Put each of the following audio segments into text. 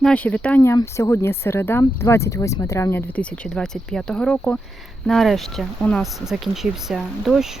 Наші вітання. Сьогодні середа, 28 травня 2025 року. Нарешті у нас закінчився дощ,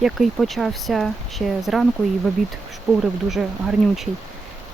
який почався ще зранку і в обід шпурив дуже гарнючий.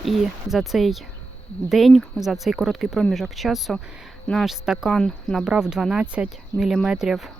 І за цей день, за цей короткий проміжок часу, наш стакан набрав 12 мм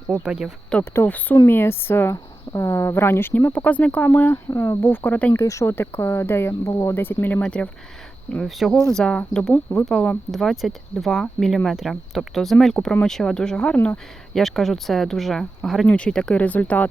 опадів. Тобто, в сумі з е, вранішніми показниками е, був коротенький шотик, е, де було 10 мм. Всього за добу випало 22 мм. Тобто земельку промочила дуже гарно. Я ж кажу, це дуже гарнючий такий результат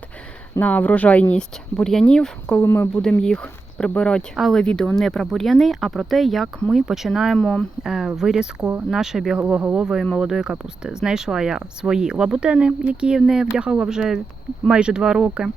на врожайність бур'янів, коли ми будемо їх прибирати. Але відео не про бур'яни, а про те, як ми починаємо е, вирізку нашої білоголової молодої капусти. Знайшла я свої лабутени, які не вдягала вже майже два роки,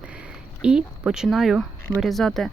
і починаю вирізати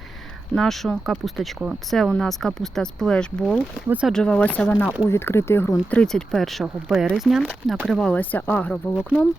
нашу капусточку. Це у нас капуста Ball. Висаджувалася вона у відкритий ґрунт 31 березня, накривалася агроволокном.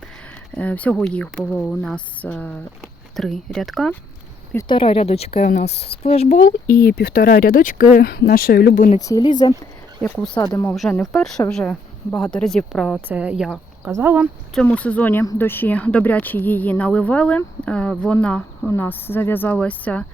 Е, Всього їх було у нас е, три рядка. Півтора рядочки у нас сплешбол і півтора рядочки нашої улюблениці Еліза, яку садимо вже не вперше, вже багато разів про це я казала. В цьому сезоні дощі добряче її наливали. Е, Вона у нас зав'язалася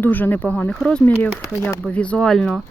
дуже непоганих розмірів, якби візуально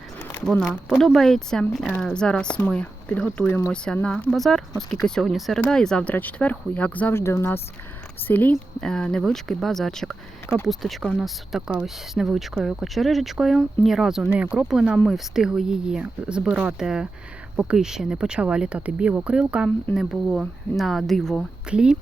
вона подобається. Е, Зараз ми підготуємося на базар, оскільки сьогодні середа і завтра четвер, як завжди, у нас в селі е, невеличкий базарчик. Капусточка у нас така ось з невеличкою кочерижечкою, ні разу не кроплена. Ми встигли її збирати, поки ще не почала літати білокрилка, не було на диво тлі.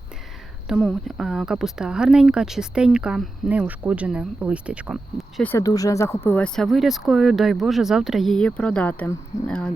Тому капуста гарненька, чистенька, не ушкоджене листячко. Щось я дуже захопилася вирізкою, дай Боже, завтра її продати.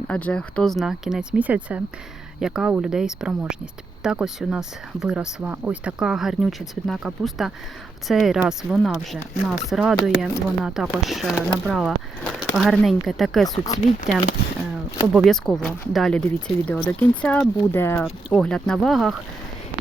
Адже хто зна кінець місяця, яка у людей спроможність. Так ось у нас виросла ось така гарнюча цвітна капуста. В цей раз вона вже нас радує. Вона також е, набрала гарненьке таке суцвіття. Е, Обов'язково далі дивіться відео до кінця. Буде огляд на вагах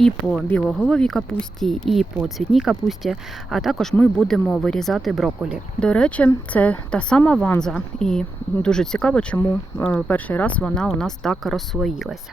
і по білоголовій капусті, і по цвітній капусті. А також ми будемо вирізати брокколі. До речі, це та сама ванза, і дуже цікаво, чому е, перший раз вона у нас так розслоїлася.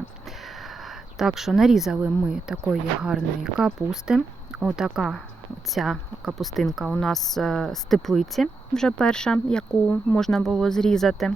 Так що нарізали ми такої гарної капусти. Отака ця капустинка у нас е, з теплиці, вже перша, яку можна було зрізати.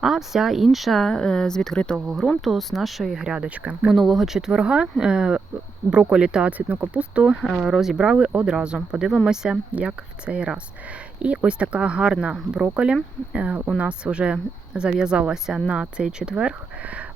А вся інша е, з відкритого ґрунту з нашої грядочки. Минулого четверга е, брокколі та цвітну капусту е, розібрали одразу. Подивимося, як в цей раз. І ось така гарна брокколі е, у нас вже зав'язалася на цей четверг.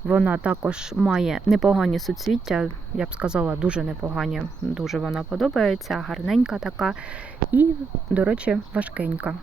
Вона також має непогані суцвіття, я б сказала, дуже непогані. Дуже вона подобається, гарненька така і, до речі, важкенька.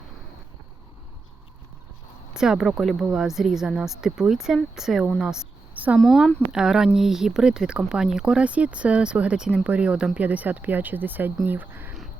Ця брокколі була зрізана з теплиці. Це у нас Самоа, ранній гібрид від компанії Корасі. З вегетаційним періодом 55-60 днів.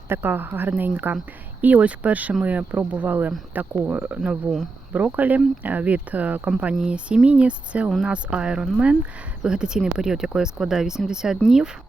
Така гарненька. І ось вперше ми пробували таку нову брокколі е, від е, компанії Сімініс. Це у нас Iron Man, вегетаційний період якої складає 80 днів.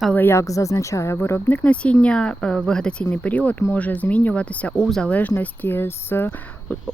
Але як зазначає виробник насіння, е, вегетаційний період може змінюватися у залежності з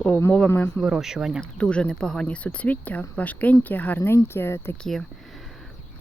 умовами вирощування. Дуже непогані суцвіття, важкенькі, гарненькі, такі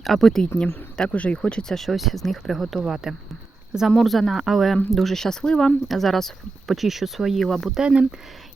апетитні. Так уже і хочеться щось з них приготувати. Заморзана, але дуже щаслива. Зараз почищу свої лабутени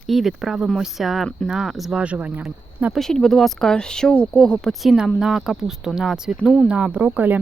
і відправимося на зважування. Напишіть, будь ласка, що у кого по цінам на капусту, на цвітну, на брокколі.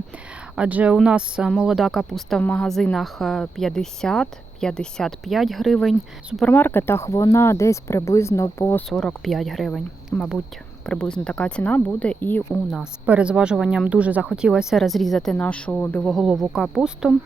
Адже у нас молода капуста в магазинах 50-55 гривень. В супермаркетах вона десь приблизно по 45 гривень. Мабуть, приблизно така ціна буде і у нас. Перед зважуванням дуже захотілося розрізати нашу білоголову капусту.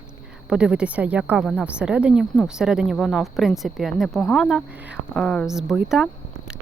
Подивитися, яка вона всередині. Ну, всередині вона, в принципі, непогана, е, збита.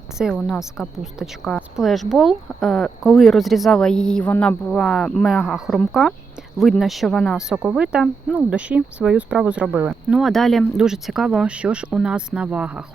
Це у нас капусточка сплешбол. Коли розрізала її, вона була мега хрумка. Видно, що вона соковита. Ну, дощі свою справу зробили. Ну а далі дуже цікаво, що ж у нас на вагах.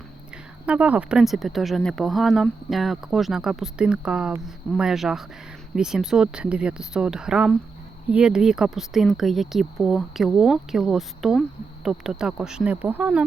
На вагах, в принципі, теж непогано. Е, Кожна капустинка в межах 800-900 грам. Є дві капустинки, які по кіло, кіло 100, тобто також непогано.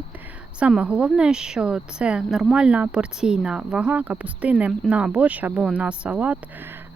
Саме головне, що це нормальна порційна вага капустини на борщ або на салат.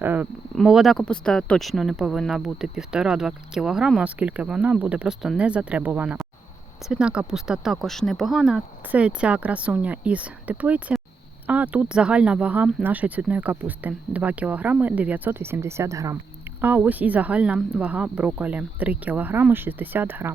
Е, Молода капуста точно не повинна бути 1,5-2 кг, оскільки вона буде просто не затребувана. Цвітна капуста також непогана. Це ця красуня із теплиці. А тут загальна вага нашої цвітної капусти 2 кг 980 г. А ось і загальна вага брокколі 3 кг 60 г.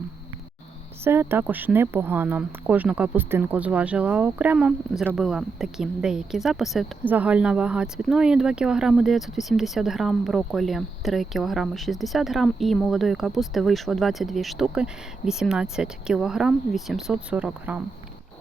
Це також непогано. Кожну капустинку зважила окремо, зробила такі деякі записи. Загальна вага цвітної 2 кг 980 г, брокколі 3 кг 60 г і молодої капусти вийшло 22 штуки 18 кг 840 г.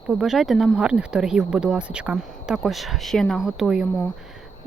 Побажайте нам гарних торгів, будь ласочка. Також ще наготуємо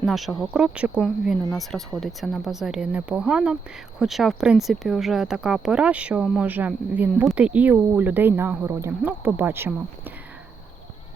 нашого кропчику. Він у нас розходиться на базарі непогано. Хоча, в принципі, вже така пора, що може він бути і у людей на городі. Ну, побачимо.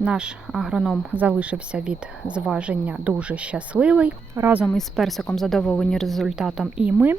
Наш агроном залишився від зваження дуже щасливий. Разом із персиком задоволені результатом і ми.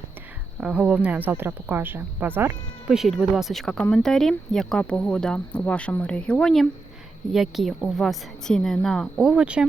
Головне, завтра покаже базар. Пишіть, будь ласка, коментарі, яка погода у вашому регіоні, які у вас ціни на овочі.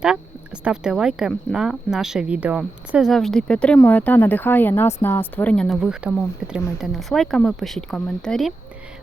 Та ставте лайки на наше відео. Це завжди підтримує та надихає нас на створення нових, тому підтримуйте нас лайками, пишіть коментарі,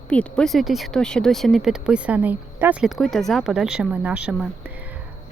підписуйтесь, хто ще досі не підписаний, та слідкуйте за подальшими нашими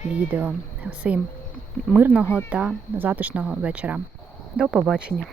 відео. Всім мирного та затишного вечора. До побачення!